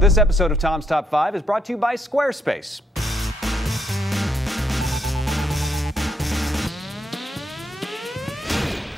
This episode of Tom's Top 5 is brought to you by Squarespace.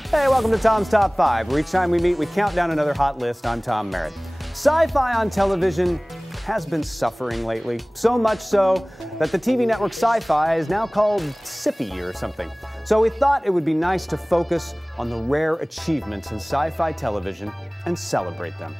Hey, welcome to Tom's Top 5, where each time we meet, we count down another hot list. I'm Tom Merritt. Sci fi on television has been suffering lately, so much so that the TV network Sci Fi is now called Sippy or something. So we thought it would be nice to focus on the rare achievements in sci fi television and celebrate them.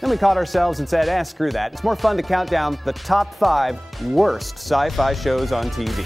Then we caught ourselves and said, eh, screw that. It's more fun to count down the top five worst sci fi shows on TV.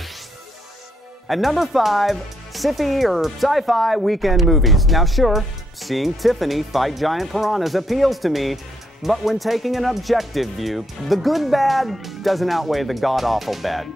At number five, sci-fi or sci-fi weekend movies. Now sure, seeing Tiffany fight giant piranhas appeals to me, but when taking an objective view, the good bad doesn't outweigh the god-awful bad.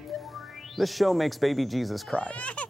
This show makes baby Jesus cry.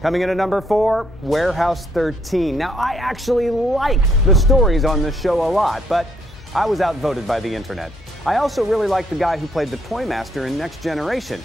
Coming in at number four, Warehouse 13. Now, I actually like the stories on this show a lot, but I was outvoted by the internet. I also really like the guy who played the Toy Master in Next Generation,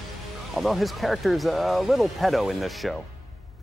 although his character is a little pedo in this show.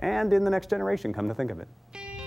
And in the Next Generation, come to think of it.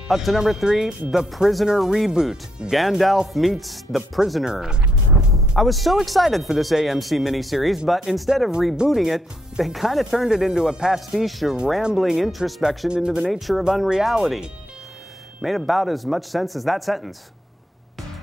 Up to number three, The Prisoner reboot. Gandalf meets The Prisoner. I was so excited for this AMC miniseries, but instead of rebooting it, they kind of turned it into a pastiche of rambling introspection into the nature of unreality. Made about as much sense as that sentence.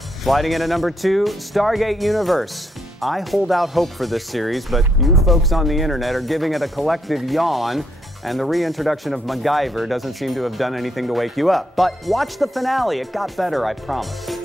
Sliding in at number two, Stargate Universe. I hold out hope for this series, but you folks on the internet are giving it a collective yawn, and the reintroduction of MacGyver doesn't seem to have done anything to wake you up. But watch the finale, it got better, I promise.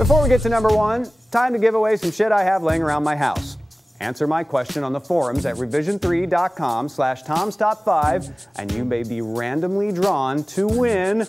Before we get to number one, time to give away some shit I have laying around my house. Answer my question on the forums at revision3.com slash tomstop5 and you may be randomly drawn to win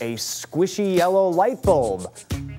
a squishy yellow light bulb.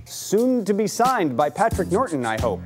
Soon to be signed by Patrick Norton, I hope.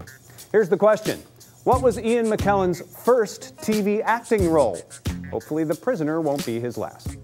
Here's the question. What was Ian McKellen's first TV acting role? Hopefully the prisoner won't be his last.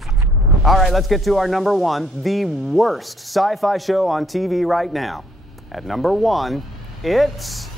All right, let's get to our number one, the worst sci-fi show on TV right now. At number one, it's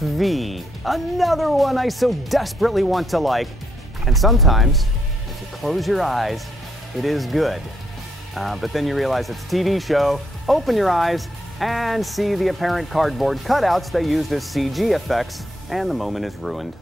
V. Another one I so desperately want to like. And sometimes, if you close your eyes, it is good. Uh, but then you realize it's a TV show, open your eyes, and see the apparent cardboard cutouts they used as CG effects, and the moment is ruined.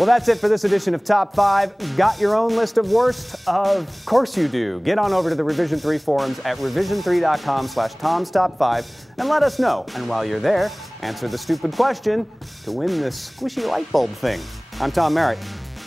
Well, that's it for this edition of Top 5. Got your own list of worst? Of course you do. Get on over to the Revision 3 forums at revision3.com slash Tom's Top 5 and let us know. And while you're there, answer the stupid question to win this squishy light bulb thing. I'm Tom Merritt.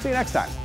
See you next time.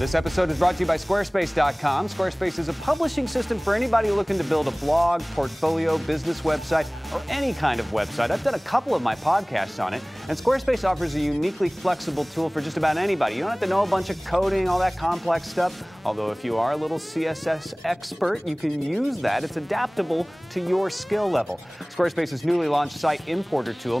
This episode is brought to you by Squarespace.com. Squarespace is a publishing system for anybody looking to build a blog, portfolio, business website, or any kind of website. I've done a couple of my podcasts on it, and Squarespace offers a uniquely flexible tool for just about anybody. You don't have to know a bunch of coding, all that complex stuff. Although, if you are a little CSS expert, you can use that. It's adaptable to your skill level. Squarespace's newly launched site importer tool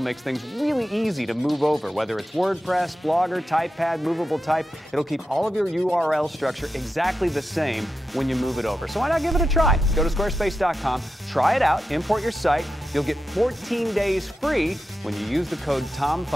makes things really easy to move over, whether it's WordPress, Blogger, TypePad, Movable Type. It'll keep all of your URL structure exactly the same when you move it over. So why not give it a try? Go to squarespace.com, try it out, import your site. You'll get 14 days free when you use the code TOM5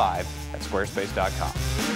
at squarespace.com.